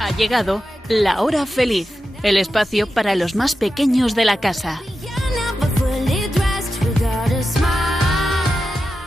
Ha llegado la hora feliz, el espacio para los más pequeños de la casa.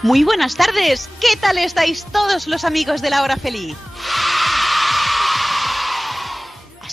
Muy buenas tardes, ¿qué tal estáis todos los amigos de la hora feliz?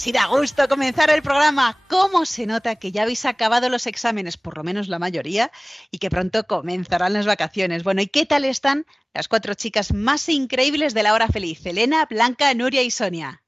Así da gusto comenzar el programa. ¿Cómo se nota que ya habéis acabado los exámenes, por lo menos la mayoría, y que pronto comenzarán las vacaciones? Bueno, ¿y qué tal están las cuatro chicas más increíbles de la hora feliz? Elena, Blanca, Nuria y Sonia.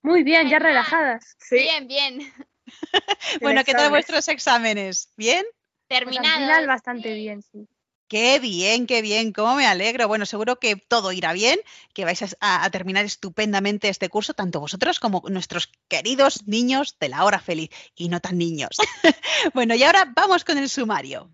Muy bien, ya relajadas. Bien, bien. Bueno, ¿qué tal vuestros exámenes? ¿Bien? Pues al Terminado. final bastante bien, sí. Qué bien, qué bien, cómo me alegro. Bueno, seguro que todo irá bien, que vais a, a- a terminar estupendamente este curso, tanto vosotros como nuestros queridos niños de la hora feliz y no tan niños. bueno, y ahora vamos con el sumario.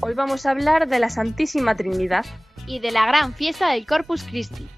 Hoy vamos a hablar de la Santísima Trinidad. Y de la gran fiesta del Corpus Christi.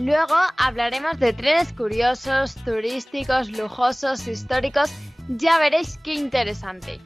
Luego hablaremos de trenes curiosos, turísticos, lujosos, históricos. Ya veréis qué interesante.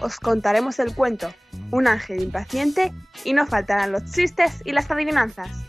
Os contaremos el cuento, un ángel impaciente y no faltarán los chistes y las adivinanzas.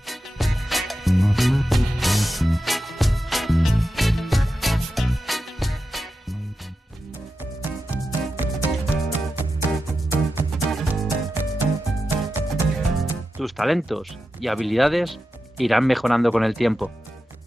Tus talentos y habilidades irán mejorando con el tiempo,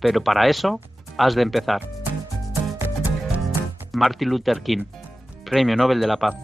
pero para eso has de empezar. Martin Luther King, Premio Nobel de la Paz.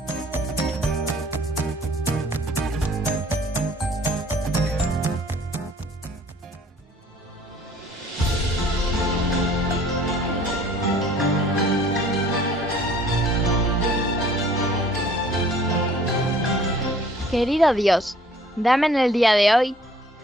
Querido Dios, dame en el día de hoy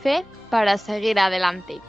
fe para seguir adelante.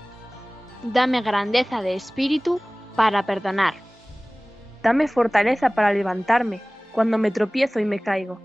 Dame grandeza de espíritu para perdonar. Dame fortaleza para levantarme cuando me tropiezo y me caigo.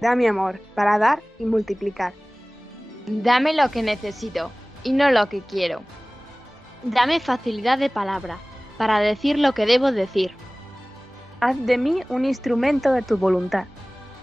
Dame amor para dar y multiplicar. Dame lo que necesito y no lo que quiero. Dame facilidad de palabra para decir lo que debo decir. Haz de mí un instrumento de tu voluntad.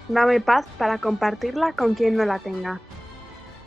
Dame paz para compartirla con quien no la tenga.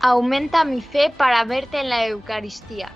Aumenta mi fe para verte en la Eucaristía.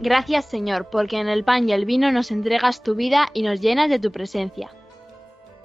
Gracias Señor, porque en el pan y el vino nos entregas tu vida y nos llenas de tu presencia.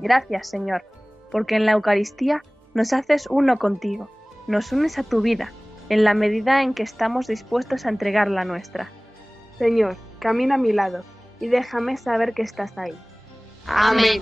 Gracias, Señor, porque en la Eucaristía nos haces uno contigo, nos unes a tu vida, en la medida en que estamos dispuestos a entregar la nuestra. Señor, camina a mi lado y déjame saber que estás ahí. Amén.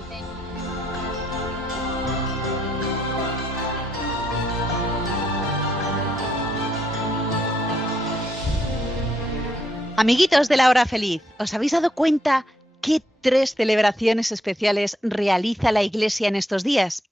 Amiguitos de la hora feliz, ¿os habéis dado cuenta qué tres celebraciones especiales realiza la Iglesia en estos días?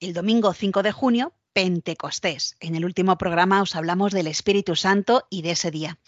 El domingo 5 de junio, Pentecostés. En el último programa os hablamos del Espíritu Santo y de ese día.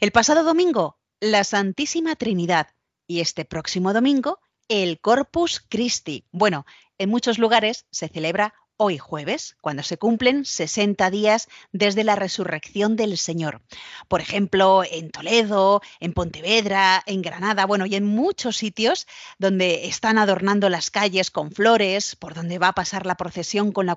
El pasado domingo, la Santísima Trinidad. Y este próximo domingo, el Corpus Christi. Bueno, en muchos lugares se celebra hoy jueves, cuando se cumplen 60 días desde la resurrección del Señor. Por ejemplo, en Toledo, en Pontevedra, en Granada, bueno, y en muchos sitios donde están adornando las calles con flores, por donde va a pasar la procesión con la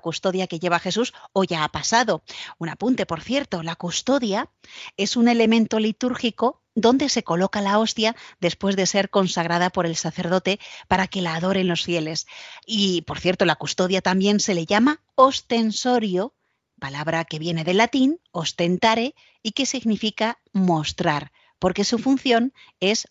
custodia que lleva Jesús, o ya ha pasado. Un apunte, por cierto, la custodia es un elemento litúrgico donde se coloca la hostia después de ser consagrada por el sacerdote para que la adoren los fieles. Y, por cierto, la custodia también se le llama ostensorio, palabra que viene del latín, ostentare, y que significa mostrar, porque su función es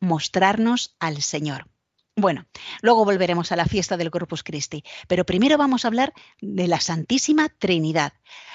mostrarnos al Señor. Bueno, luego volveremos a la fiesta del Corpus Christi, pero primero vamos a hablar de la Santísima Trinidad.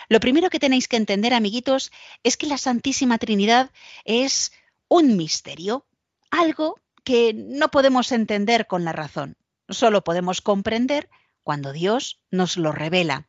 Lo primero que tenéis que entender, amiguitos, es que la Santísima Trinidad es un misterio, algo que no podemos entender con la razón, solo podemos comprender cuando Dios nos lo revela.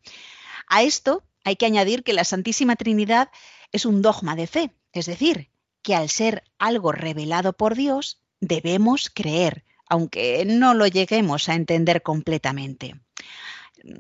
A esto hay que añadir que la Santísima Trinidad es un dogma de fe, es decir, que al ser algo revelado por Dios, debemos creer, aunque no lo lleguemos a entender completamente.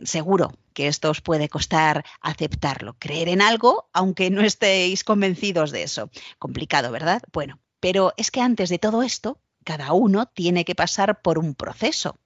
Seguro que esto os puede costar aceptarlo, creer en algo, aunque no estéis convencidos de eso. Complicado, ¿verdad? Bueno, pero es que antes de todo esto, cada uno tiene que pasar por un proceso.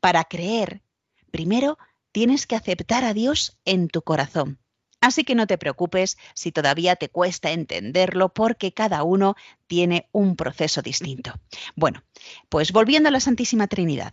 Para creer, primero tienes que aceptar a Dios en tu corazón. Así que no te preocupes si todavía te cuesta entenderlo porque cada uno tiene un proceso distinto. Bueno, pues volviendo a la Santísima Trinidad,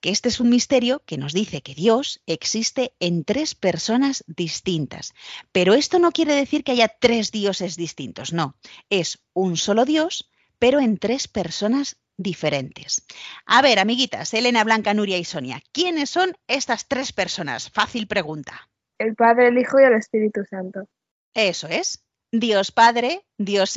que este es un misterio que nos dice que Dios existe en tres personas distintas. Pero esto no quiere decir que haya tres dioses distintos, no. Es un solo Dios, pero en tres personas diferentes. A ver, amiguitas, Elena, Blanca, Nuria y Sonia, ¿quiénes son estas tres personas? Fácil pregunta. El Padre, el Hijo y el Espíritu Santo. Eso es, Dios Padre, Dios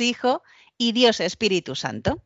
Hijo y Dios Espíritu Santo.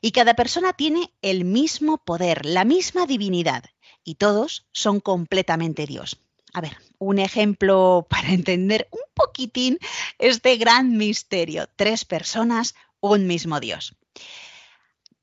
Y cada persona tiene el mismo poder, la misma divinidad, y todos son completamente Dios. A ver, un ejemplo para entender un poquitín este gran misterio. Tres personas, un mismo Dios.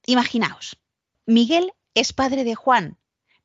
Imaginaos, Miguel es padre de Juan,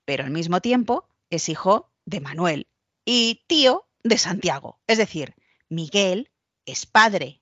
pero al mismo tiempo es hijo de Manuel y tío de Santiago. Es decir, Miguel es padre,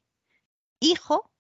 hijo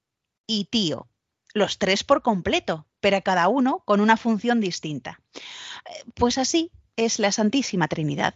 y tío. Los tres por completo, pero cada uno con una función distinta. Eh, Pues así es la Santísima Trinidad.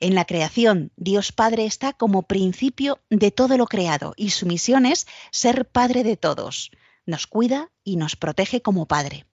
En la creación, Dios Padre está como principio de todo lo creado y su misión es ser Padre de todos. Nos cuida y nos protege como Padre.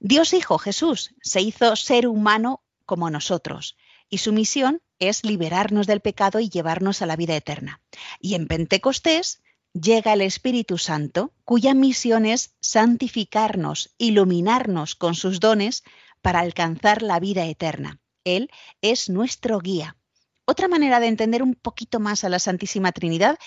Dios Hijo Jesús se hizo ser humano como nosotros y su misión es liberarnos del pecado y llevarnos a la vida eterna. Y en Pentecostés llega el Espíritu Santo, cuya misión es santificarnos, iluminarnos con sus dones para alcanzar la vida eterna. Él es nuestro guía. Otra manera de entender un poquito más a la Santísima Trinidad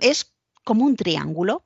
es como un triángulo.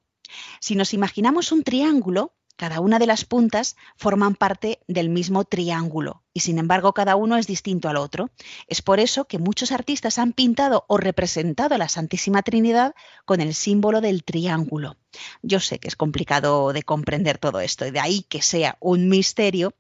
Si nos imaginamos un triángulo, cada una de las puntas forman parte del mismo triángulo y sin embargo cada uno es distinto al otro. Es por eso que muchos artistas han pintado o representado a la Santísima Trinidad con el símbolo del triángulo. Yo sé que es complicado de comprender todo esto y de ahí que sea un misterio,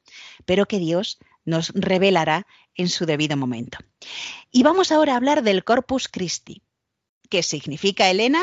pero que Dios nos revelará en su debido momento. Y vamos ahora a hablar del Corpus Christi. ¿Qué significa, Elena?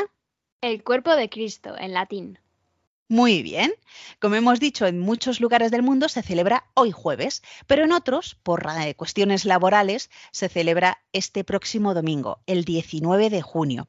El cuerpo de Cristo, en latín. Muy bien. Como hemos dicho, en muchos lugares del mundo se celebra hoy jueves, pero en otros, por eh, cuestiones laborales, se celebra este próximo domingo, el 19 de junio.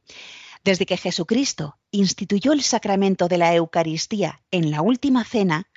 Desde que Jesucristo instituyó el sacramento de la Eucaristía en la última cena,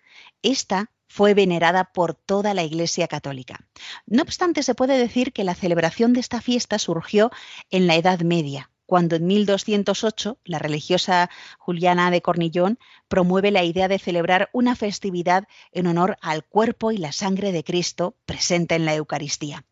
esta fue venerada por toda la Iglesia Católica. No obstante, se puede decir que la celebración de esta fiesta surgió en la Edad Media, cuando en 1208 la religiosa Juliana de Cornillón promueve la idea de celebrar una festividad en honor al cuerpo y la sangre de Cristo presente en la Eucaristía.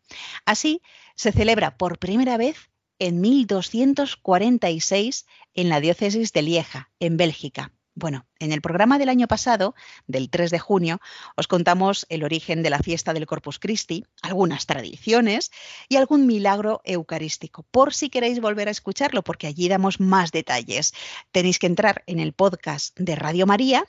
Así, se celebra por primera vez en 1246 en la diócesis de Lieja, en Bélgica. Bueno, en el programa del año pasado, del 3 de junio, os contamos el origen de la fiesta del Corpus Christi, algunas tradiciones y algún milagro eucarístico, por si queréis volver a escucharlo, porque allí damos más detalles. Tenéis que entrar en el podcast de Radio María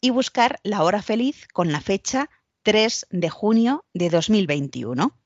y buscar la hora feliz con la fecha 3 de junio de 2021.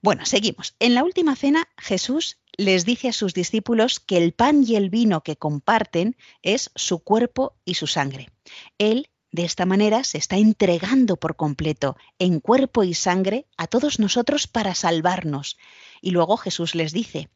Bueno, seguimos. En la última cena, Jesús les dice a sus discípulos que el pan y el vino que comparten es su cuerpo y su sangre. Él, de esta manera, se está entregando por completo, en cuerpo y sangre, a todos nosotros para salvarnos. Y luego Jesús les dice,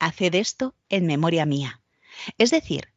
haced esto en memoria mía. Es decir,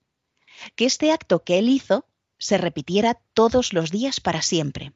que este acto que él hizo se repitiera todos los días para siempre.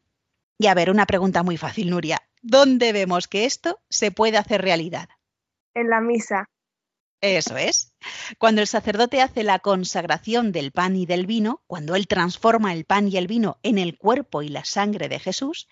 Y a ver, una pregunta muy fácil, Nuria. ¿Dónde vemos que esto se puede hacer realidad? En la misa. Eso es. Cuando el sacerdote hace la consagración del pan y del vino, cuando él transforma el pan y el vino en el cuerpo y la sangre de Jesús,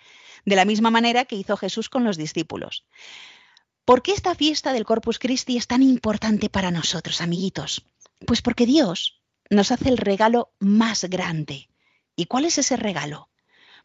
de la misma manera que hizo Jesús con los discípulos. ¿Por qué esta fiesta del Corpus Christi es tan importante para nosotros, amiguitos? Pues porque Dios nos hace el regalo más grande. ¿Y cuál es ese regalo?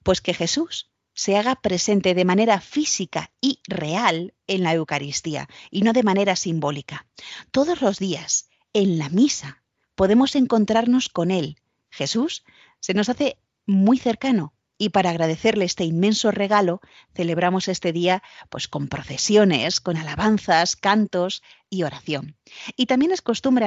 Pues que Jesús se haga presente de manera física y real en la Eucaristía y no de manera simbólica. Todos los días, en la misa, podemos encontrarnos con Él. Jesús se nos hace muy cercano y para agradecerle este inmenso regalo celebramos este día pues con procesiones, con alabanzas, cantos y oración. Y también es costumbre,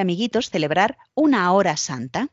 amiguitos, celebrar una hora santa.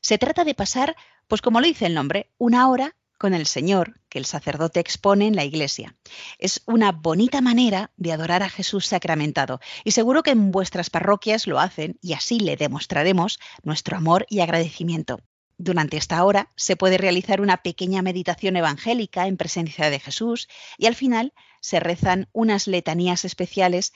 Se trata de pasar, pues como lo dice el nombre, una hora con el Señor que el sacerdote expone en la iglesia. Es una bonita manera de adorar a Jesús sacramentado y seguro que en vuestras parroquias lo hacen y así le demostraremos nuestro amor y agradecimiento. Durante esta hora se puede realizar una pequeña meditación evangélica en presencia de Jesús y al final se rezan unas letanías especiales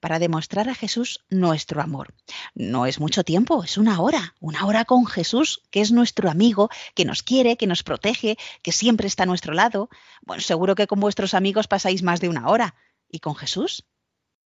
para demostrar a Jesús nuestro amor. No es mucho tiempo, es una hora, una hora con Jesús, que es nuestro amigo, que nos quiere, que nos protege, que siempre está a nuestro lado. Bueno, seguro que con vuestros amigos pasáis más de una hora. ¿Y con Jesús?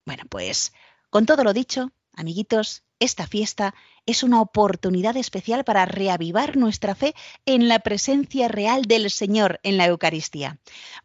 Bueno, pues con todo lo dicho, amiguitos, esta fiesta es una oportunidad especial para reavivar nuestra fe en la presencia real del Señor en la Eucaristía.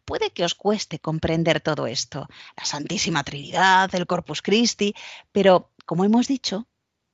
Puede que os cueste comprender todo esto, la Santísima Trinidad, el Corpus Christi, pero, como hemos dicho,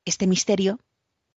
este misterio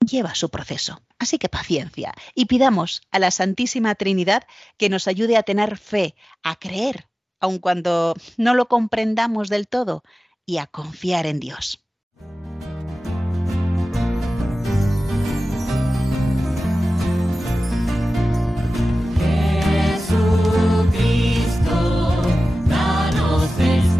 lleva su proceso. Así que paciencia y pidamos a la Santísima Trinidad que nos ayude a tener fe, a creer, aun cuando no lo comprendamos del todo, y a confiar en Dios.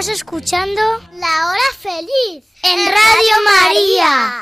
Estás escuchando La Hora Feliz en Radio María.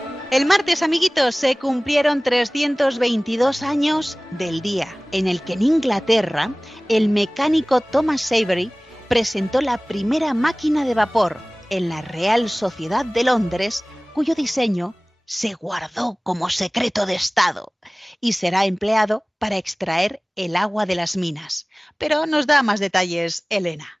El martes, amiguitos, se cumplieron 322 años del día en el que en Inglaterra el mecánico Thomas Savery presentó la primera máquina de vapor en la Real Sociedad de Londres, cuyo diseño se guardó como secreto de Estado y será empleado para extraer el agua de las minas. Pero nos da más detalles Elena.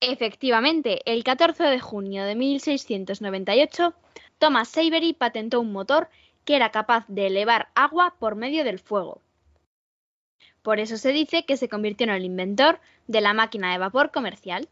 Efectivamente, el 14 de junio de 1698, Thomas Savery patentó un motor que era capaz de elevar agua por medio del fuego. Por eso se dice que se convirtió en el inventor de la máquina de vapor comercial.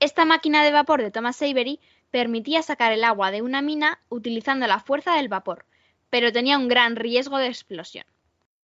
Esta máquina de vapor de Thomas Savery permitía sacar el agua de una mina utilizando la fuerza del vapor, pero tenía un gran riesgo de explosión.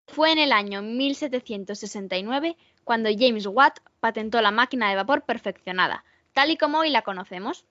Fue en el año 1769 cuando James Watt patentó la máquina de vapor perfeccionada, tal y como hoy la conocemos.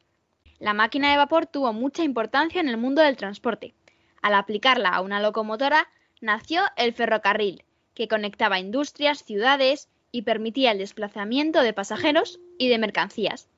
La máquina de vapor tuvo mucha importancia en el mundo del transporte. Al aplicarla a una locomotora, nació el ferrocarril, que conectaba industrias, ciudades y permitía el desplazamiento de pasajeros y de mercancías.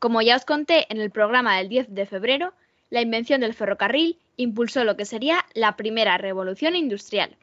Como ya os conté en el programa del 10 de febrero, la invención del ferrocarril impulsó lo que sería la primera revolución industrial.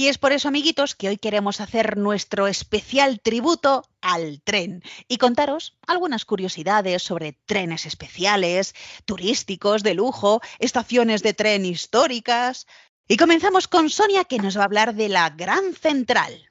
Y es por eso, amiguitos, que hoy queremos hacer nuestro especial tributo al tren y contaros algunas curiosidades sobre trenes especiales, turísticos, de lujo, estaciones de tren históricas. Y comenzamos con Sonia, que nos va a hablar de la Gran Central.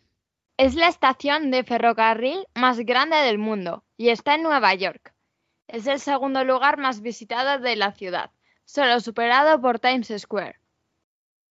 Es la estación de ferrocarril más grande del mundo y está en Nueva York. Es el segundo lugar más visitado de la ciudad, solo superado por Times Square.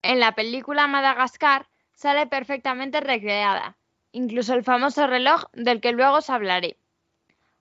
En la película Madagascar sale perfectamente recreada, incluso el famoso reloj del que luego os hablaré.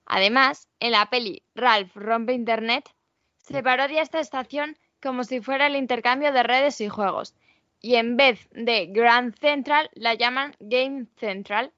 Además, en la peli Ralph rompe Internet, se parodia esta estación como si fuera el intercambio de redes y juegos, y en vez de Grand Central la llaman Game Central.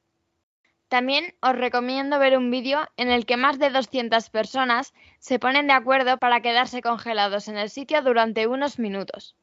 También os recomiendo ver un vídeo en el que más de 200 personas se ponen de acuerdo para quedarse congelados en el sitio durante unos minutos.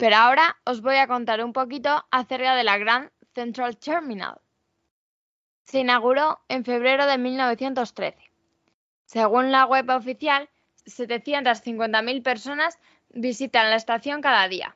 Pero ahora os voy a contar un poquito acerca de la Grand Central Terminal. Se inauguró en febrero de 1913. Según la web oficial, 750.000 personas visitan la estación cada día.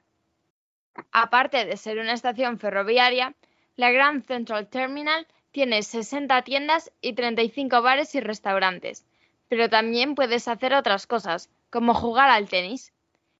Aparte de ser una estación ferroviaria, la Grand Central Terminal tiene 60 tiendas y 35 bares y restaurantes, pero también puedes hacer otras cosas, como jugar al tenis.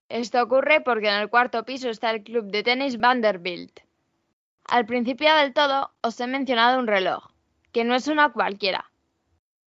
Esto ocurre porque en el cuarto piso está el club de tenis Vanderbilt. Al principio del todo os he mencionado un reloj, que no es una cualquiera.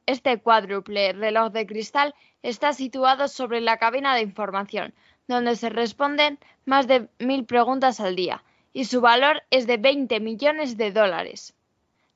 Este cuádruple reloj de cristal está situado sobre la cabina de información, donde se responden más de mil preguntas al día, y su valor es de 20 millones de dólares.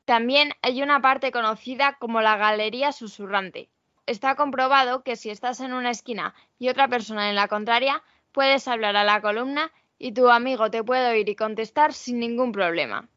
También hay una parte conocida como la galería susurrante, está comprobado que si estás en una esquina y otra persona en la contraria, puedes hablar a la columna y tu amigo te puede oír y contestar sin ningún problema.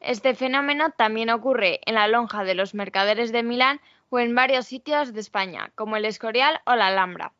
Este fenómeno también ocurre en la lonja de los mercaderes de Milán o en varios sitios de España, como el Escorial o la Alhambra.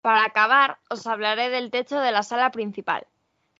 Para acabar, os hablaré del techo de la sala principal.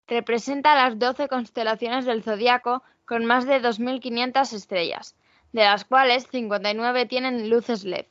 Representa las 12 constelaciones del zodiaco con más de 2.500 estrellas, de las cuales 59 tienen luces LED.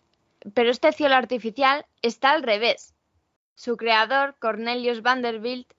Pero este cielo artificial está al revés. Su creador, Cornelius Vanderbilt,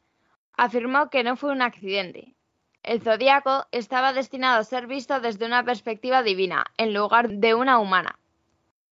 afirmó que no fue un accidente. El zodiaco estaba destinado a ser visto desde una perspectiva divina, en lugar de una humana.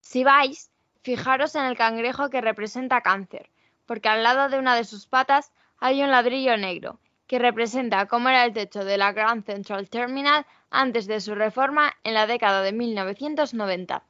Si vais, fijaros en el cangrejo que representa cáncer, porque al lado de una de sus patas hay un ladrillo negro, que representa cómo era el techo de la Grand Central Terminal antes de su reforma en la década de 1990.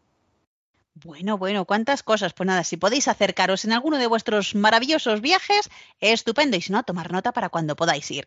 Bueno, bueno, cuántas cosas. Pues nada, si podéis acercaros en alguno de vuestros maravillosos viajes, estupendo. Y si no, tomar nota para cuando podáis ir.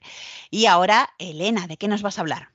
Y ahora, Elena, ¿de qué nos vas a hablar?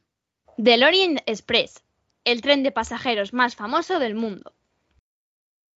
Del Orient Express, el tren de pasajeros más famoso del mundo.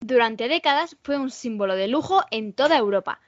Durante décadas fue un símbolo de lujo en toda Europa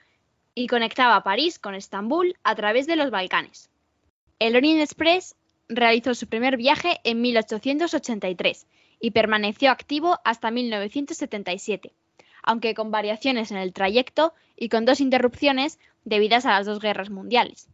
y conectaba París con Estambul a través de los Balcanes. El Orient Express realizó su primer viaje en 1883 y permaneció activo hasta 1977, aunque con variaciones en el trayecto y con dos interrupciones debidas a las dos guerras mundiales.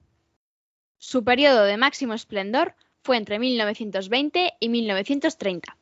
Su periodo de máximo esplendor fue entre 1920 y 1930.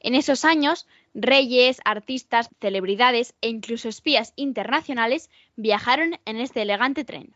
En esos años, reyes, artistas, celebridades e incluso espías internacionales viajaron en este elegante tren.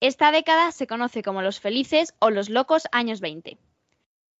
Esta década se conoce como los felices o los locos años 20.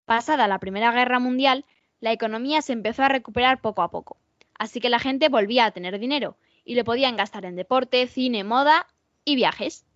Pasada la Primera Guerra Mundial, la economía se empezó a recuperar poco a poco, así que la gente volvía a tener dinero y lo podían gastar en deporte, cine, moda y viajes.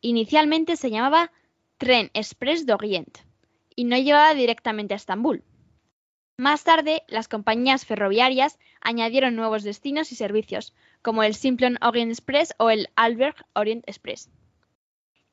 Inicialmente se llamaba Tren Express d'Orient y no llevaba directamente a Estambul. Más tarde, las compañías ferroviarias añadieron nuevos destinos y servicios, como el Simplon Orient Express o el Albert Orient Express.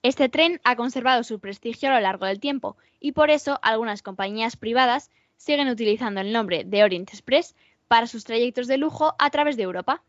Este tren ha conservado su prestigio a lo largo del tiempo y por eso algunas compañías privadas siguen utilizando el nombre de Orient Express para sus trayectos de lujo a través de Europa.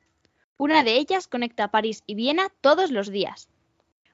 Una de ellas conecta París y Viena todos los días.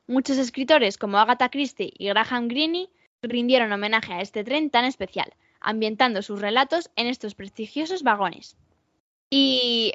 Muchos escritores como Agatha Christie y Graham Greene rindieron homenaje a este tren tan especial, ambientando sus relatos en estos prestigiosos vagones. ¿Y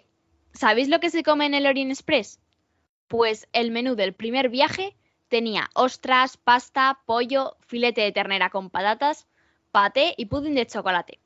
sabéis lo que se come en el Orient Express? Pues el menú del primer viaje Tenía ostras, pasta, pollo, filete de ternera con patatas, paté y pudding de chocolate.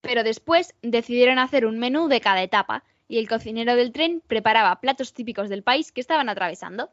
Pero después decidieron hacer un menú de cada etapa y el cocinero del tren preparaba platos típicos del país que estaban atravesando.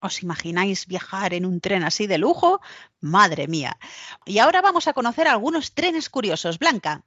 ¿Os imagináis viajar en un tren así de lujo? Madre mía. Y ahora vamos a conocer algunos trenes curiosos. Blanca.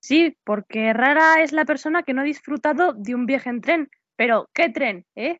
Sí, porque rara es la persona que no ha disfrutado de un viaje en tren. Pero, ¿qué tren? ¿Eh?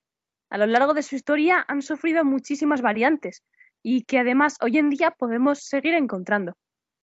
A lo largo de su historia han sufrido muchísimas variantes y que además hoy en día podemos seguir encontrando.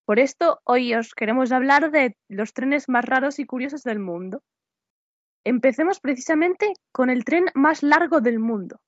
Por esto, hoy os queremos hablar de los trenes más raros y curiosos del mundo. Empecemos precisamente con el tren más largo del mundo.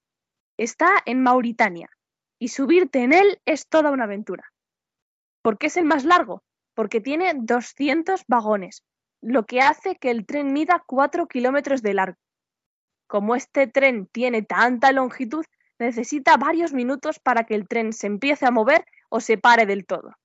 Está en Mauritania y subirte en él es toda una aventura. ¿Por qué es el más largo? Porque tiene 200 vagones, lo que hace que el tren mida 4 kilómetros de largo. Como este tren tiene tanta longitud, necesita varios minutos para que el tren se empiece a mover o se pare del todo.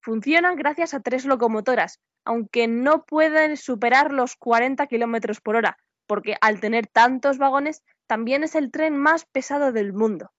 Funcionan gracias a tres locomotoras, aunque no pueden superar los 40 kilómetros por hora, porque al tener tantos vagones, también es el tren más pesado del mundo.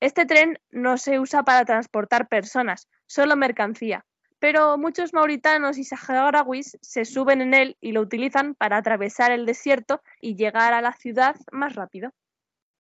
Este tren no se usa para transportar personas, solo mercancía, pero muchos mauritanos y saharauis se suben en él y lo utilizan para atravesar el desierto y llegar a la ciudad más rápido.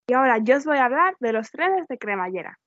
Y ahora yo os voy a hablar de los trenes de cremallera.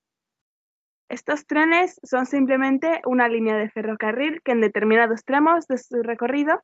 Estos trenes son simplemente una línea de ferrocarril que en determinados tramos de su recorrido,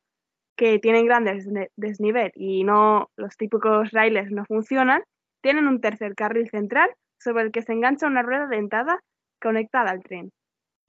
que tienen grandes desnivel y no los típicos raíles no funcionan, tienen un tercer carril central sobre el que se engancha una rueda dentada conectada al tren,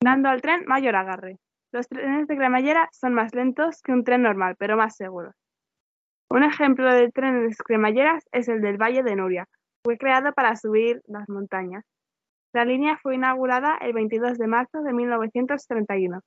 dando al tren mayor agarre. Los trenes de cremallera son más lentos que un tren normal, pero más seguros. Un ejemplo de trenes cremalleras es el del Valle de Nuria, fue creado para subir las montañas. La línea fue inaugurada el 22 de marzo de 1931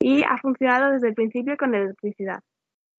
y ha funcionado desde el principio con electricidad.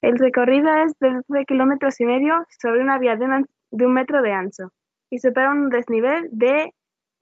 El recorrido es de 12 kilómetros y medio sobre una vía de un, metro de ancho y supera un desnivel de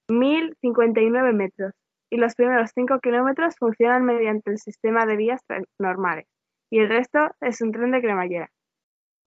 1.059 metros. Y los primeros 5 kilómetros funcionan mediante el sistema de vías normales y el resto es un tren de cremallera.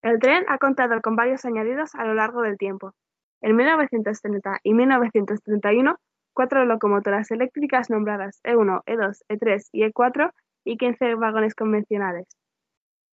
El tren ha contado con varios añadidos a lo largo del tiempo. En 1930 y 1931, cuatro locomotoras eléctricas nombradas E1, E2, E3 y E4 y 15 vagones convencionales.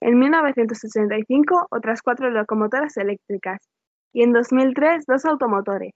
En 1985, otras cuatro locomotoras eléctricas y en 2003, dos automotores.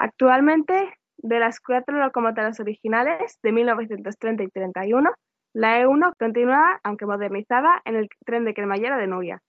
Actualmente, de las cuatro locomotoras originales de 1930 y 31, la E1 continúa, aunque modernizada, en el tren de cremallera de Nuria,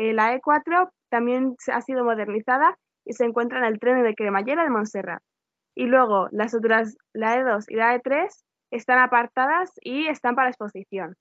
eh, la E4 también ha sido modernizada y se encuentra en el tren de cremallera de Montserrat. Y luego las otras, la E2 y la E3, están apartadas y están para exposición.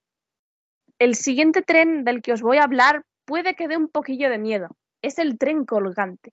El siguiente tren del que os voy a hablar puede que dé un poquillo de miedo. Es el tren colgante.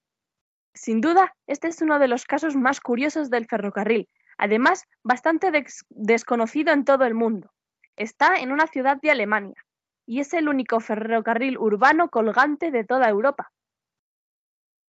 Sin duda, este es uno de los casos más curiosos del ferrocarril, además bastante desconocido en todo el mundo. Está en una ciudad de Alemania y es el único ferrocarril urbano colgante de toda Europa.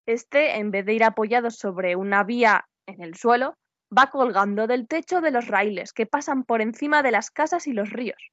Este, en vez de ir apoyado sobre una vía en el suelo, va colgando del techo de los raíles que pasan por encima de las casas y los ríos.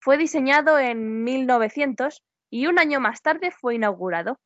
Fue diseñado en 1900 y un año más tarde fue inaugurado,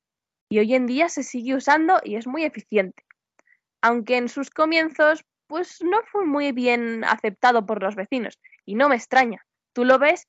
y hoy en día se sigue usando y es muy eficiente. Aunque en sus comienzos pues no fue muy bien aceptado por los vecinos, y no me extraña. Tú lo ves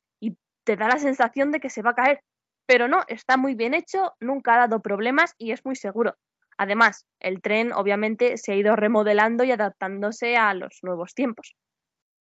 te da la sensación de que se va a caer. Pero no, está muy bien hecho, nunca ha dado problemas y es muy seguro. Además, el tren obviamente se ha ido remodelando y adaptándose a los nuevos tiempos.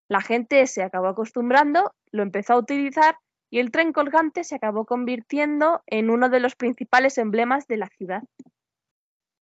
La gente se acabó acostumbrando, lo empezó a utilizar y el tren colgante se acabó convirtiendo en uno de los principales emblemas de la ciudad.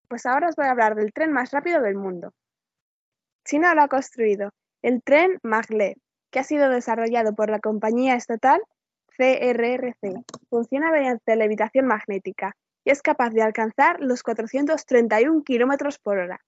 Pues ahora os voy a hablar del tren más rápido del mundo. China lo ha construido, el tren Maglev, que ha sido desarrollado por la compañía estatal CRRC. Funciona mediante levitación magnética y es capaz de alcanzar los 431 km por hora.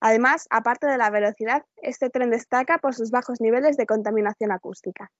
Además, aparte de la velocidad, este tren destaca por sus bajos niveles de contaminación acústica.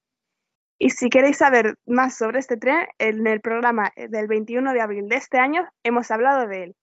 Y si queréis saber más sobre este tren, en el programa del 21 de abril de este año hemos hablado de él.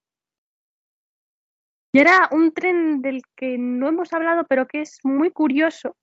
Y era un tren del que no hemos hablado, pero que es muy curioso.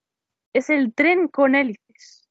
Es el tren con hélices.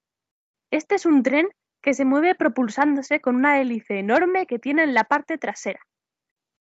Este es un tren que se mueve propulsándose con una hélice enorme que tiene en la parte trasera.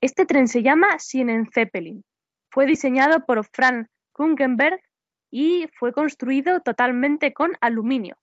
Este tren se llama Zeppelin. Fue diseñado por Franz Kunkenberg y fue construido totalmente con aluminio.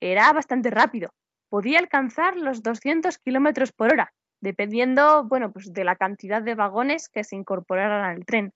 Era bastante rápido, podía alcanzar los 200 kilómetros por hora, dependiendo bueno, pues de la cantidad de vagones que se incorporaran al tren.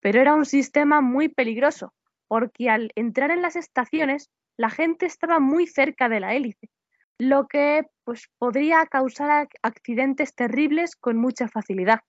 Pero era un sistema muy peligroso, porque al entrar en las estaciones la gente estaba muy cerca de la hélice, lo que pues, podría causar accidentes terribles con mucha facilidad.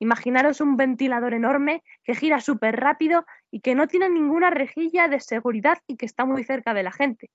Imaginaros un ventilador enorme que gira súper rápido y que no tiene ninguna rejilla de seguridad y que está muy cerca de la gente.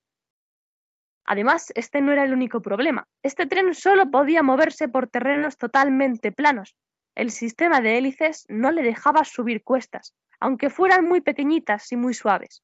Además, este no era el único problema. Este tren solo podía moverse por terrenos totalmente planos. El sistema de hélices no le dejaba subir cuestas, aunque fueran muy pequeñitas y muy suaves.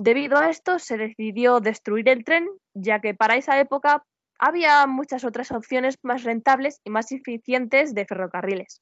Debido a esto, se decidió destruir el tren, ya que para esa época había muchas otras opciones más rentables y más eficientes de ferrocarriles.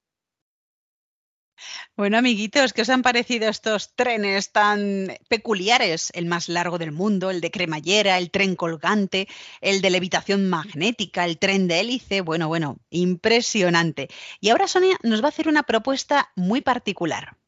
Bueno, amiguitos, ¿qué os han parecido estos trenes tan peculiares? El más largo del mundo, el de cremallera, el tren colgante, el de levitación magnética, el tren de hélice. Bueno, bueno, impresionante. Y ahora Sonia nos va a hacer una propuesta muy particular.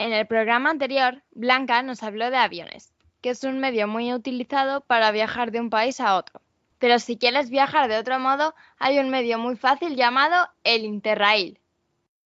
En el programa anterior, Blanca nos habló de aviones, que es un medio muy utilizado para viajar de un país a otro. Pero si quieres viajar de otro modo, hay un medio muy fácil llamado el Interrail.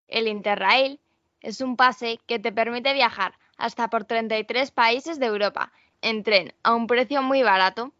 El Interrail es un pase que te permite viajar hasta por 33 países de Europa en tren a un precio muy barato.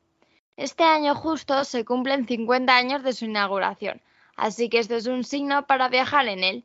Este año justo se cumplen 50 años de su inauguración, así que esto es un signo para viajar en él.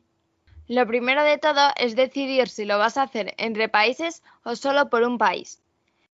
Lo primero de todo es decidir si lo vas a hacer entre países o solo por un país.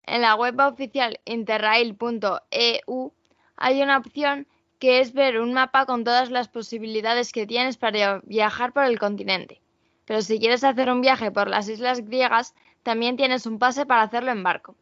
En la web oficial interrail.eu hay una opción que es ver un mapa con todas las posibilidades que tienes para viajar por el continente. Pero si quieres hacer un viaje por las islas griegas, también tienes un pase para hacerlo en barco.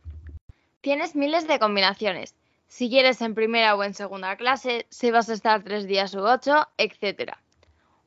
Tienes miles de combinaciones, si quieres en primera o en segunda clase, si vas a estar tres días u ocho, etc.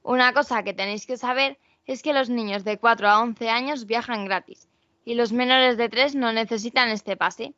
Una cosa que tenéis que saber es que los niños de 4 a 11 años viajan gratis y los menores de 3 no necesitan este pase.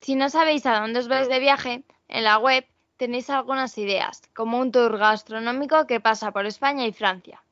Si no sabéis a dónde os vais de viaje, en la web tenéis algunas ideas, como un tour gastronómico que pasa por España y Francia.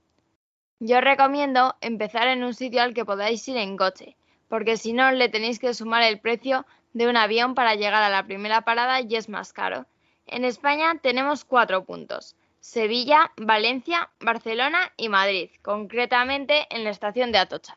Yo recomiendo empezar en un sitio al que podáis ir en coche, porque si no le tenéis que sumar el precio de un avión para llegar a la primera parada y es más caro. En España tenemos cuatro puntos. Sevilla, Valencia, Barcelona y Madrid, concretamente en la estación de Atocha.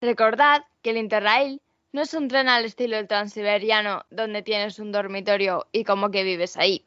Recordad que el Interrail no es un tren al estilo del transiberiano donde tienes un dormitorio y como que vives ahí.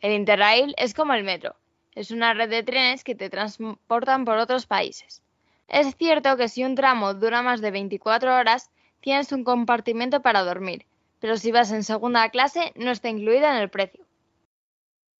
El Interrail es como el metro. Es una red de trenes que te transportan por otros países. Es cierto que si un tramo dura más de 24 horas, tienes un compartimento para dormir, pero si vas en segunda clase no está incluido en el precio.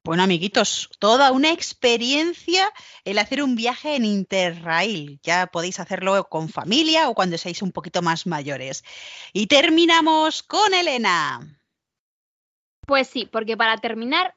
Bueno, amiguitos, toda una experiencia el hacer un viaje en Interrail. Ya podéis hacerlo con familia o cuando seáis un poquito más mayores. Y terminamos con Elena. Pues sí, porque para terminar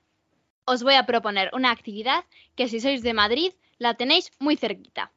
os voy a proponer una actividad que si sois de Madrid la tenéis muy cerquita.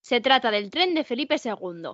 Se trata del tren de Felipe II.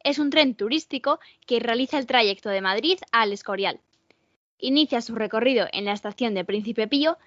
Es un tren turístico que realiza el trayecto de Madrid al Escorial inicia su recorrido en la estación de Príncipe Pío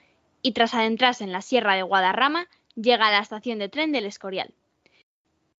y tras adentrarse en la Sierra de Guadarrama llega a la estación de tren del Escorial.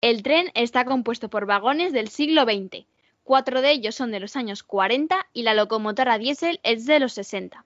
El tren está compuesto por vagones del siglo XX, cuatro de ellos son de los años 40 y la locomotora diésel es de los 60.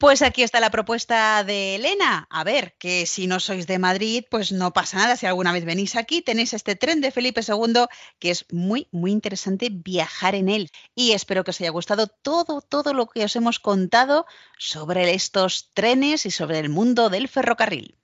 Pues aquí está la propuesta de Elena. A ver, que si no sois de Madrid, pues no pasa nada. Si alguna vez venís aquí, tenéis este tren de Felipe II, que es muy, muy interesante viajar en él. Y espero que os haya gustado todo, todo lo que os hemos contado sobre estos trenes y sobre el mundo del ferrocarril.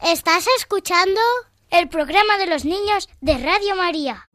¿Estás escuchando? El programa de los niños de Radio María.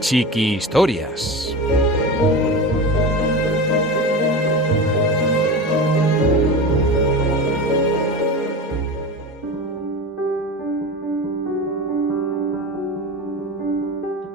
Chiqui Historias.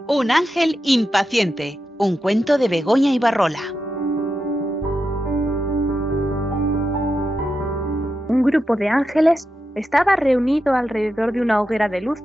Un ángel impaciente, un cuento de Begoña y Barrola. Un grupo de ángeles estaba reunido alrededor de una hoguera de luz,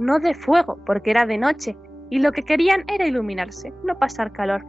no de fuego, porque era de noche, y lo que querían era iluminarse, no pasar calor.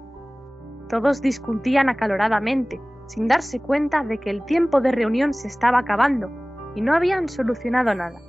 Todos discutían acaloradamente, sin darse cuenta de que el tiempo de reunión se estaba acabando y no habían solucionado nada.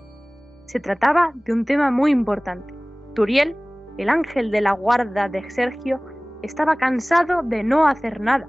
Se trataba de un tema muy importante. Turiel, el ángel de la guarda de Sergio, estaba cansado de no hacer nada.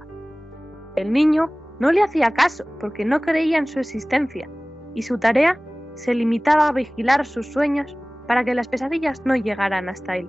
El niño no le hacía caso porque no creía en su existencia y su tarea se limitaba a vigilar sus sueños para que las pesadillas no llegaran hasta él.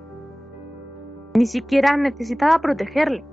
Ni siquiera necesitaba protegerle,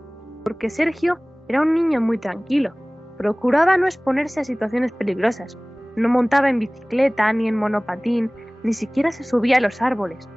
porque Sergio era un niño muy tranquilo. Procuraba no exponerse a situaciones peligrosas. No montaba en bicicleta ni en monopatín, ni siquiera se subía a los árboles.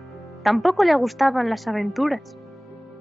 Tampoco le gustaban las aventuras.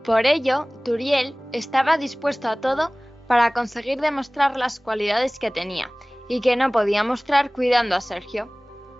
Por ello, Turiel estaba dispuesto a todo para conseguir demostrar las cualidades que tenía y que no podía mostrar cuidando a Sergio.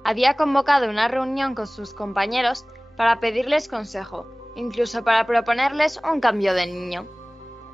Había convocado una reunión con sus compañeros para pedirles consejo, incluso para proponerles un cambio de niño.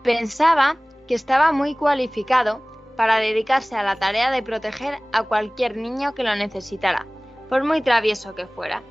Pensaba que estaba muy cualificado para dedicarse a la tarea de proteger a cualquier niño que lo necesitara, por muy travieso que fuera.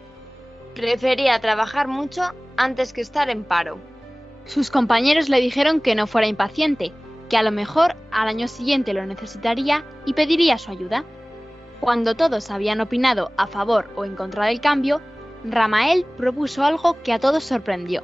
Prefería trabajar mucho antes que estar en paro. Sus compañeros le dijeron que no fuera impaciente, que a lo mejor al año siguiente lo necesitaría y pediría su ayuda. Cuando todos habían opinado a favor o en contra del cambio, Ramael propuso algo que a todos sorprendió.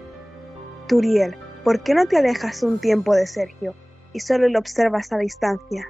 Turiel, ¿por qué no te alejas un tiempo de Sergio y solo lo observas a distancia?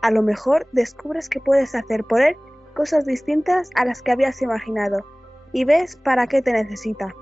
A lo mejor descubres que puedes hacer por él cosas distintas a las que habías imaginado y ves para qué te necesita.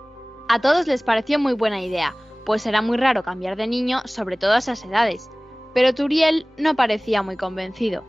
A todos les pareció muy buena idea, pues era muy raro cambiar de niño, sobre todo a esas edades. Pero Turiel no parecía muy convencido.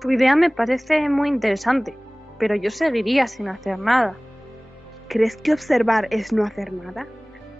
Tu idea me parece muy interesante, pero yo seguiría sin hacer nada. ¿Crees que observar es no hacer nada?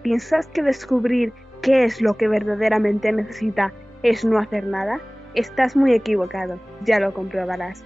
¿Piensas que descubrir qué es lo que verdaderamente necesita es no hacer nada? Estás muy equivocado, ya lo comprobarás.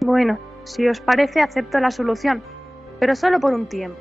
Bueno, si os parece, acepto la solución, pero solo por un tiempo.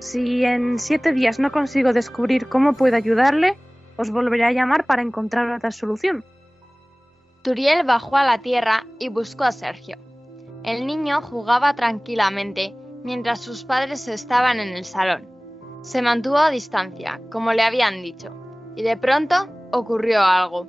Si en siete días no consigo descubrir cómo puedo ayudarle, os volveré a llamar para encontrar otra solución. Turiel bajó a la tierra y buscó a Sergio. El niño jugaba tranquilamente mientras sus padres estaban en el salón. Se mantuvo a distancia, como le habían dicho, y de pronto ocurrió algo.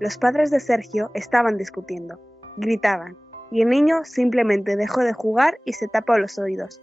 Los padres de Sergio estaban discutiendo, gritaban, y el niño simplemente dejó de jugar y se tapó los oídos.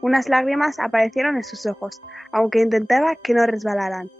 Unas lágrimas aparecieron en sus ojos, aunque intentaba que no resbalaran.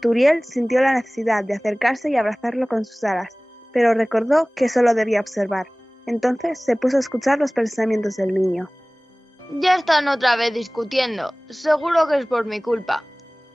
Turiel sintió la necesidad de acercarse y abrazarlo con sus alas, pero recordó que solo debía observar. Entonces se puso a escuchar los pensamientos del niño. Ya están otra vez discutiendo. Seguro que es por mi culpa.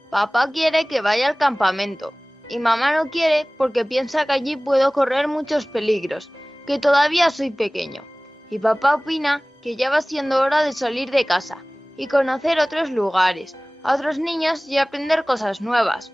Papá quiere que vaya al campamento. Y mamá no quiere porque piensa que allí puedo correr muchos peligros, que todavía soy pequeño. Y papá opina que ya va siendo hora de salir de casa y conocer otros lugares, a otros niños y aprender cosas nuevas.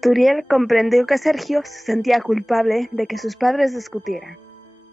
Turiel comprendió que Sergio se sentía culpable de que sus padres discutieran.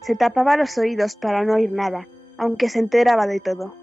Se tapaba los oídos para no oír nada, aunque se enteraba de todo.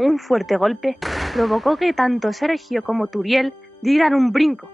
Un fuerte golpe provocó que tanto Sergio como Turiel dieran un brinco.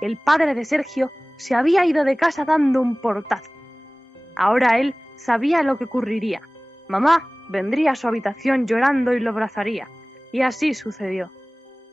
El padre de Sergio se había ido de casa dando un portazo. Ahora él sabía lo que ocurriría. Mamá vendría a su habitación llorando y lo abrazaría. Y así sucedió.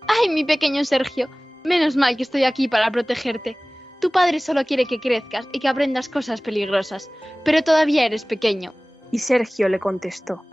¡Ay, mi pequeño Sergio! Menos mal que estoy aquí para protegerte. Tu padre solo quiere que crezcas y que aprendas cosas peligrosas, pero todavía eres pequeño. Y Sergio le contestó.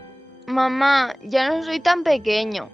Mamá, ya no soy tan pequeño.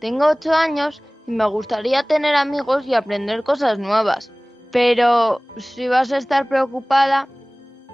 Tengo ocho años y me gustaría tener amigos y aprender cosas nuevas. Pero si vas a estar preocupada,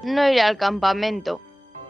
no iré al campamento.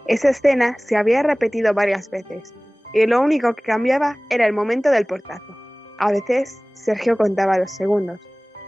Esa escena se había repetido varias veces, y lo único que cambiaba era el momento del portazo. A veces Sergio contaba los segundos.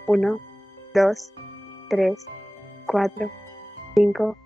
Uno, dos, tres, cuatro, cinco,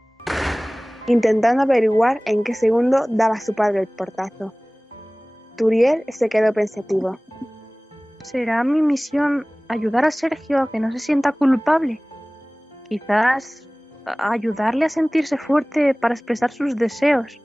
intentando averiguar en qué segundo daba su padre el portazo. Turiel se quedó pensativo. ¿Será mi misión ayudar a Sergio a que no se sienta culpable? Quizás ayudarle a sentirse fuerte para expresar sus deseos.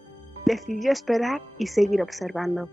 Decidió esperar y seguir observando.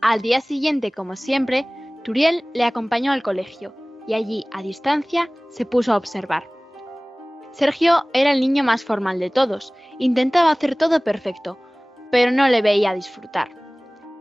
Al día siguiente, como siempre, Turiel le acompañó al colegio y allí, a distancia, se puso a observar. Sergio era el niño más formal de todos, intentaba hacer todo perfecto, pero no le veía disfrutar.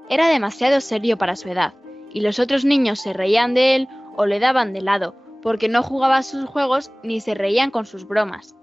Era demasiado serio para su edad, y los otros niños se reían de él o le daban de lado, porque no jugaba a sus juegos ni se reían con sus bromas.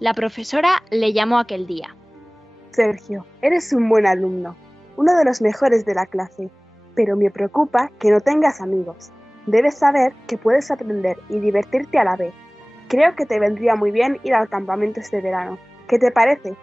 La profesora le llamó aquel día. Sergio, eres un buen alumno, uno de los mejores de la clase, pero me preocupa que no tengas amigos. Debes saber que puedes aprender y divertirte a la vez. Creo que te vendría muy bien ir al campamento este verano. ¿Qué te parece?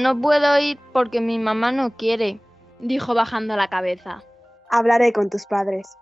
No puedo ir porque mi mamá no quiere. dijo bajando la cabeza. Hablaré con tus padres.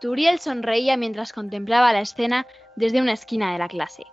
Turiel sonreía mientras contemplaba la escena desde una esquina de la clase.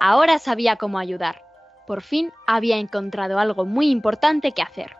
Ahora sabía cómo ayudar. Por fin había encontrado algo muy importante que hacer.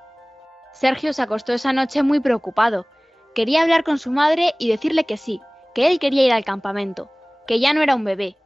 Sergio se acostó esa noche muy preocupado. Quería hablar con su madre y decirle que sí, que él quería ir al campamento, que ya no era un bebé.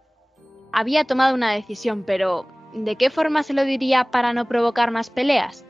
Había tomado una decisión, pero ¿de qué forma se lo diría para no provocar más peleas?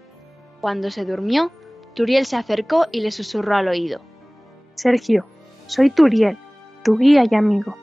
Cuando se durmió, Turiel se acercó y le susurró al oído. Sergio, soy Turiel, tu guía y amigo.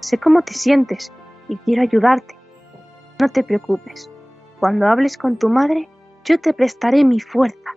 Sé cómo te sientes y quiero ayudarte. No te preocupes. Cuando hables con tu madre, yo te prestaré mi fuerza.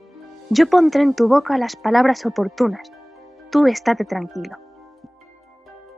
Yo pondré en tu boca las palabras oportunas. Tú estate tranquilo.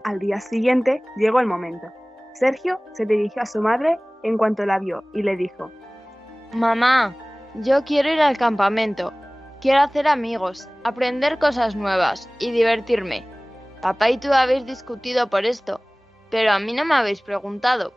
Al día siguiente llegó el momento. Sergio se dirigió a su madre en cuanto la vio y le dijo, Mamá, yo quiero ir al campamento. Quiero hacer amigos, aprender cosas nuevas y divertirme. Papá y tú habéis discutido por esto, pero a mí no me habéis preguntado.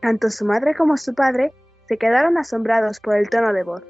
Tanto su madre como su padre se quedaron asombrados por el tono de voz.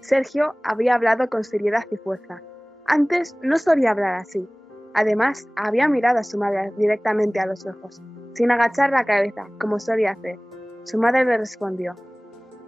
Sergio había hablado con seriedad y fuerza. Antes no solía hablar así. Además, había mirado a su madre directamente a los ojos, sin agachar la cabeza, como solía hacer. Su madre le respondió,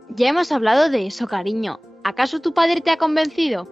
Ya hemos hablado de eso, cariño. ¿Acaso tu padre te ha convencido?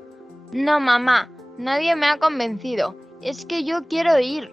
No, mamá, nadie me ha convencido. Es que yo quiero ir.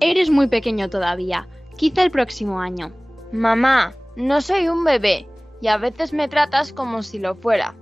Eres muy pequeño todavía. Quizá el próximo año. Mamá, no soy un bebé y a veces me tratas como si lo fuera.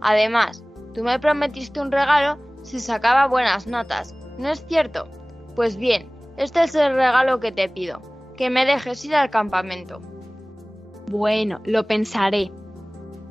Además, tú me prometiste un regalo si sacaba buenas notas, ¿no es cierto? Pues bien, este es el regalo que te pido, que me dejes ir al campamento. Bueno, lo pensaré.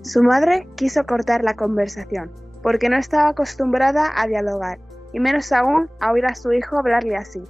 Su madre quiso cortar la conversación, porque no estaba acostumbrada a dialogar, y menos aún a oír a su hijo hablarle así.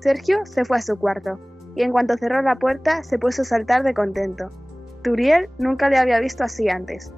Sergio se fue a su cuarto, y en cuanto cerró la puerta se puso a saltar de contento. Turiel nunca le había visto así antes.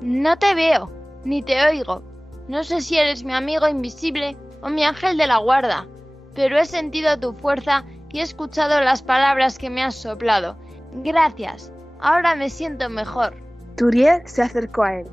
No te veo, ni te oigo. No sé si eres mi amigo invisible o mi ángel de la guarda, pero he sentido tu fuerza y he escuchado las palabras que me has soplado. Gracias. Ahora me siento mejor. Turiel se acercó a él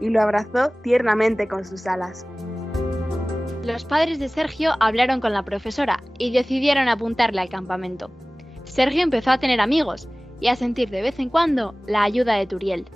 y lo abrazó tiernamente con sus alas. Los padres de Sergio hablaron con la profesora y decidieron apuntarle al campamento. Sergio empezó a tener amigos y a sentir de vez en cuando la ayuda de Turiel.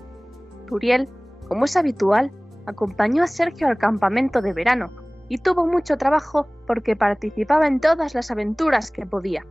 Turiel, como es habitual, acompañó a Sergio al campamento de verano y tuvo mucho trabajo porque participaba en todas las aventuras que podía.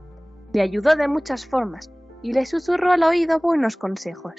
Le ayudó de muchas formas y le susurró al oído buenos consejos.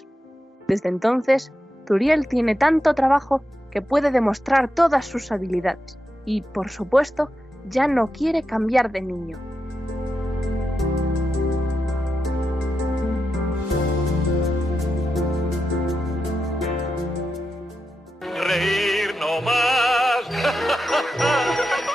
Desde entonces, Turiel tiene tanto trabajo que puede demostrar todas sus habilidades y, por supuesto, ya no quiere cambiar de niño.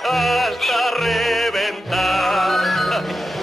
Hasta reventar.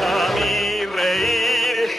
A mí reír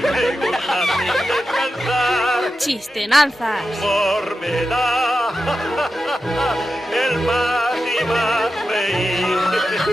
me gusta sin descansar. Chistenanzas. Humor me da el más y más reír.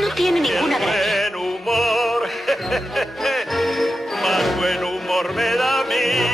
No tiene ninguna gracia. buen humor, más buen humor me da a mí.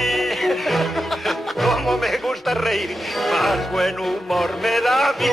Reír, más buen humor me da a mí.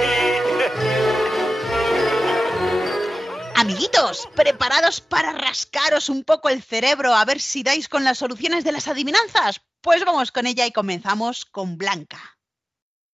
Amiguitos, ¿preparados para rascaros un poco el cerebro a ver si dais con las soluciones de las adivinanzas? Pues vamos con ella y comenzamos con Blanca.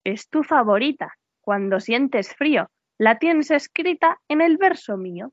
Es tu favorita. Cuando sientes frío, la tienes escrita en el verso mío.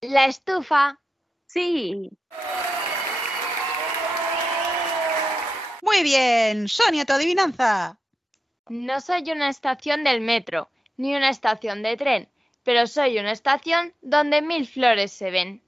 La estufa. Sí. Muy bien, Sonia, tu adivinanza. No soy una estación del metro, ni una estación de tren, pero soy una estación donde mil flores se ven.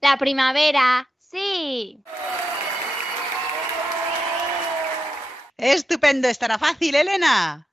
La primavera. Sí. Estupendo, estará fácil, Elena.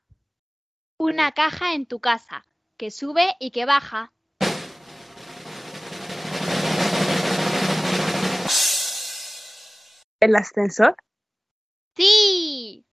Una caja en tu casa, que sube y que baja. ¿El ascensor? ¡Sí!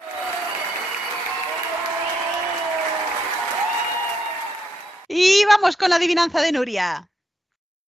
Y vamos con la adivinanza de Nuria.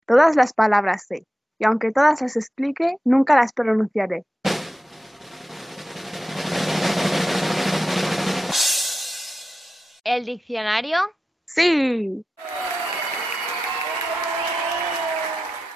Todas las palabras sé, y aunque todas las explique, nunca las pronunciaré. ¿El diccionario? Sí.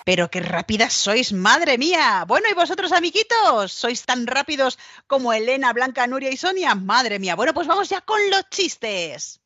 Pero qué rápidas sois, madre mía. Bueno, ¿y vosotros, amiguitos? ¿Sois tan rápidos como Elena, Blanca, Nuria y Sonia? Madre mía. Bueno, pues vamos ya con los chistes.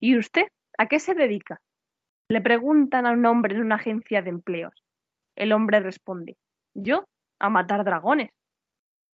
¿Y usted a qué se dedica? Le preguntan a un hombre en una agencia de empleos. El hombre responde, yo a matar dragones.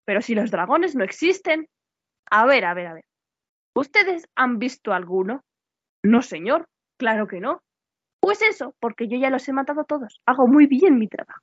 Pero si los dragones no existen. A ver, a ver, a ver. ¿Ustedes han visto alguno? No, señor, claro que no. Pues eso, porque yo ya los he matado todos. Hago muy bien mi trabajo.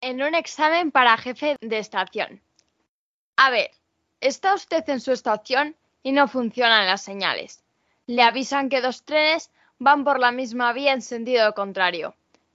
En un examen para jefe de estación. A ver, está usted en su estación y no funcionan las señales. Le avisan que dos trenes van por la misma vía en sentido contrario.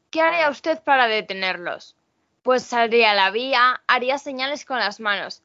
¿Qué haría usted para detenerlos? Pues saldría a la vía, haría señales con las manos.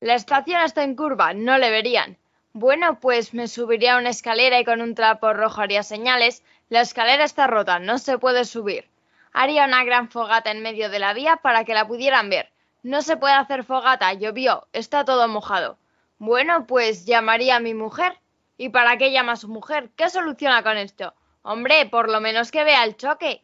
La estación está en curva, no le verían. Bueno, pues me subiría a una escalera y con un trapo rojo haría señales. La escalera está rota, no se puede subir. Haría una gran fogata en medio de la vía para que la pudieran ver. No se puede hacer fogata, llovió, está todo mojado. Bueno, pues llamaría a mi mujer. ¿Y para qué llama a su mujer? ¿Qué soluciona con esto? Hombre, por lo menos que vea el choque.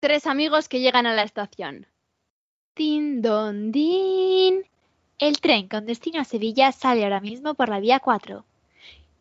Tres amigos que llegan a la estación. Din don din. El tren con destino a Sevilla sale ahora mismo por la vía 4.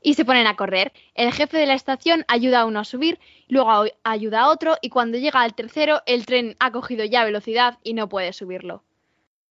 Y se ponen a correr. El jefe de la estación ayuda a uno a subir, luego ayuda a otro y cuando llega al tercero el tren ha cogido ya velocidad y no puede subirlo.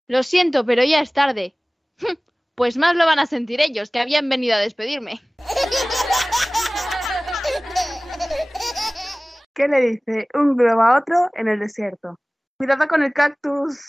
Lo siento, pero ya es tarde. Pues más lo van a sentir ellos, que habían venido a despedirme. ¿Qué le dice un globo a otro en el desierto? Cuidado con el cactus.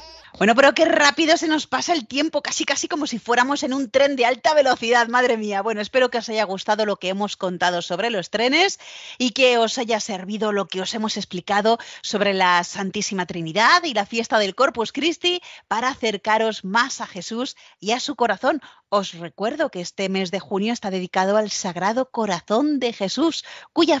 Bueno, pero qué rápido se nos pasa el tiempo, casi casi como si fuéramos en un tren de alta velocidad, madre mía. Bueno, espero que os haya gustado lo que hemos contado sobre los trenes y que os haya servido lo que os hemos explicado sobre la Santísima Trinidad y la fiesta del Corpus Christi para acercaros más a Jesús y a su corazón. Os recuerdo que este mes de junio está dedicado al Sagrado Corazón de Jesús, cuya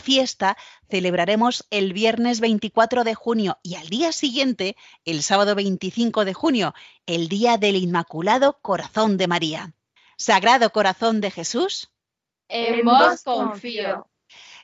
fiesta celebraremos el viernes 24 de junio y al día siguiente, el sábado 25 de junio, el día del Inmaculado Corazón de María. Sagrado Corazón de Jesús. En vos confío.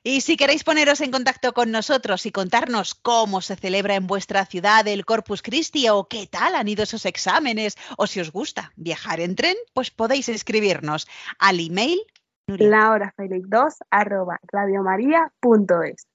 Y si queréis poneros en contacto con nosotros y contarnos cómo se celebra en vuestra ciudad el Corpus Christi o qué tal han ido esos exámenes o si os gusta viajar en tren, pues podéis escribirnos al email Nuria. La hora feliz 2 arroba radiomaria.es.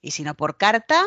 y si no por carta,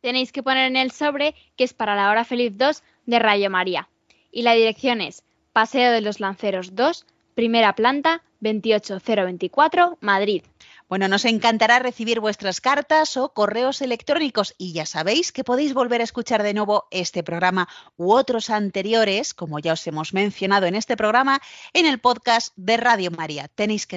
Tenéis que poner en el sobre que es para la hora feliz 2 de Radio María. Y la dirección es Paseo de los Lanceros 2, primera planta, 28024, Madrid. Bueno, nos encantará recibir vuestras cartas o correos electrónicos y ya sabéis que podéis volver a escuchar de nuevo este programa u otros anteriores, como ya os hemos mencionado en este programa, en el podcast de Radio María. Tenéis que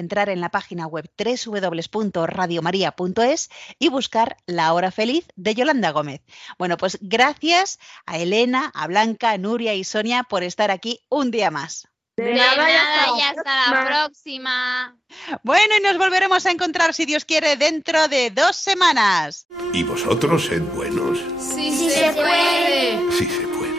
entrar en la página web www.radiomaria.es y buscar La Hora Feliz de Yolanda Gómez. Bueno, pues gracias a Elena, a Blanca, a Nuria y Sonia por estar aquí un día más. De nada y hasta la próxima. Bueno, y nos volveremos a encontrar, si Dios quiere, dentro de dos semanas. Y vosotros sed buenos. Sí, se puede. Sí se puede.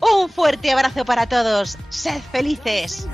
Un fuerte abrazo para todos. Sed felices.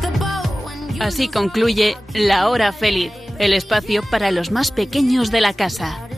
Así concluye La Hora Feliz, el espacio para los más pequeños de la casa.